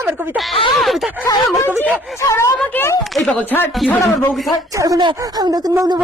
আমার কবিতা আমার কবিতা আমার কবিতা। ছাড়ো আমাকে। এই পাগল ছাড় ছাড় আমার বউকে ছাড়। ছাড়বো না আমি নতুন বউ নেব।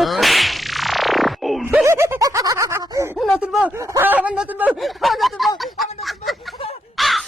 নতুন বউ আমার নতুন বউ আমার নতুন বউ আমার নতুন বউ।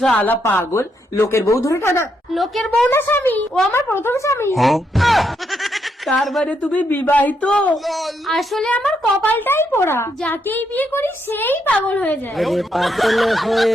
শালা পাগল লোকের বউ ধরে টানা। লোকের বউ না স্বামী ও আমার প্রথম স্বামী। তার মানে তুমি বিবাহিত? আসলে আমার কপালটাই পোড়া যাকেই বিয়ে করি সেই পাগল হয়ে যায়। পাগল হয়ে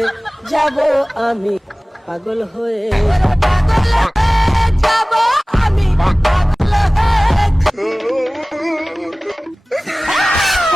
যাব আমি। পাগল হয়ে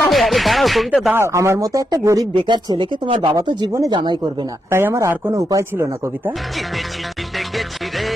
আরে আরে দাঁড়াও কবিতা দাঁড়াও। আমার মতো একটা গরিব বেকার ছেলেকে তোমার বাবা তো জীবনে জামাই করবে না। তাই আমার আর কোনো উপায় ছিল না কবিতা। জিতেছি জিতে গেছি রে।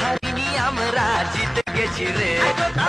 হারিনি আমরা জিতে গেছি রে।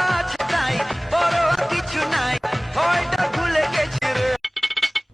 আছে তাই বড় কিছু নাই। ভয়টা ভুলে গেছি রে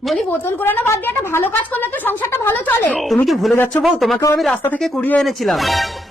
বলি বোতল কোরানো বাদ দিয়ে একটা ভালো কাজ করলে তো সংসারটা ভালো চলে। তুমি কি ভুলে যাচ্ছ বউ তোমাকেও আমি রাস্তা থেকে কুড়িয়ে এনেছিলাম।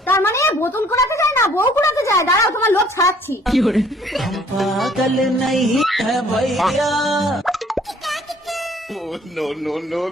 তার মানে বোতল কোরাতে যায় না বউ কোরাতে যায়? দাঁড়াও তোমার লোক ছাড়াচ্ছি। কি করে? পাগল নাই হ্যায় ভাইয়া নো নো নো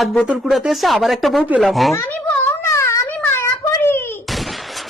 আজ বোতল কুড়াতে এসে আবার একটা বউ পেলাম আমি বউ না আমি মায়াপরি।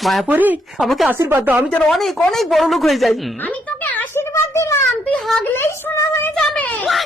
মায়াপরি? আমাকে আশীর্বাদ দাও আমি যেন অনেক অনেক বড় লোক হয়ে যাই। আমি তোকে আশীর্বাদ দিলাম তুই হাগলেই শোনাবে।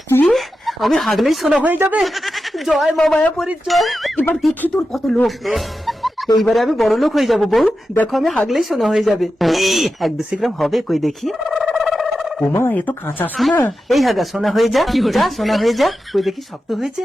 কি? আমি হাগলেই সোনা হয়ে যাবে। জয় মা জয় এবার দেখি তোর কত লোক। এইবারে আমি বড় লোক হয়ে যাব বউ। দেখো আমি হাগলেই সোনা হয়ে যাবে। এক দুশো গ্রাম হবে কই দেখি। ওমা এ তো কাঁচা সোনা। এই হাগা সোনা হয়ে যা। যা সোনা হয়ে যা। কই দেখি শক্ত হয়েছে।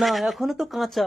না এখনও তো কাঁচা।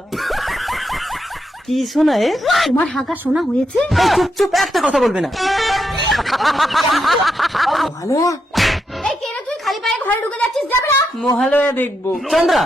কি সোনা এ? তোমার হাগা সোনা হয়েছে? চুপ চুপ একটা কথা বলবে না। ভালো এই কেন তুই খালি পায়ে ঘরে ঢুকে যাচ্ছিস না মহালয়া দেখব। চন্দ্রা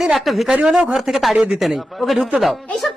দিন একটা হলেও ঘর থেকে তাড়িয়ে দিতে নেই। ওকে ঢুকতে দাও। এইসব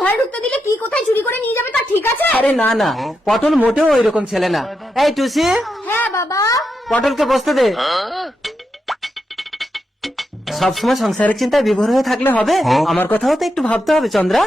ঘরে ঢুকতে দিলে কি কোথায় চুরি করে নিয়ে যাবে তা ঠিক আছে? আরে না না। পটল মোটেও ওই রকম ছেলে না। এই টুসি হ্যাঁ বাবা। পটলকে বসতে দে। সবসময় সংসারের চিন্তায় বিভোর হয়ে থাকলে হবে। আমার কথাও তো একটু ভাবতে হবে চন্দ্রা।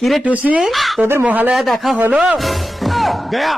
কিরে টুসি তোদের মহালয়া দেখা হলো? গয়া।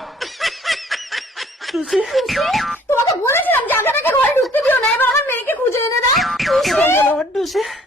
তোমাকে বলেছিলাম জায়গাটাকে ঘরে ঢুকতে দিও না এবার আমার মেয়েকে খুঁজে এনে দাও।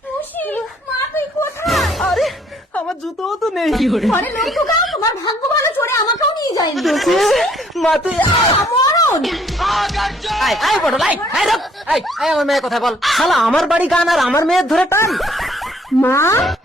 খুশি মা তুই কোথায়? আরে আমার জুতোও তো নেই। ঘরে তোমার ভাগ্য ভালো চড়ে আমাকেও নিয়ে যায়নি মা তুই আয় আয় পটল আয় আয় রব আয় আয় আমার মেয়ের কথা বল। শালা আমার বাড়ি গান আর আমার মেয়ের ধরে টান। মা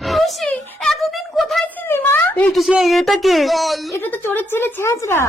খুশি ছিলি মা এই টুসি এটা কে এটা তো চোরের ছেলে ছেঁচড়া।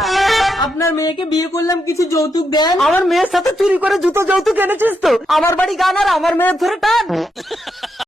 আপনার মেয়েকে বিয়ে করলাম কিছু যৌতুক দেন? আমার মেয়ের সাথে চুরি করে জুতো যৌতুক এনেছিস তো? আমার বাড়ি গান আর আমার মেয়ের ধরে টান।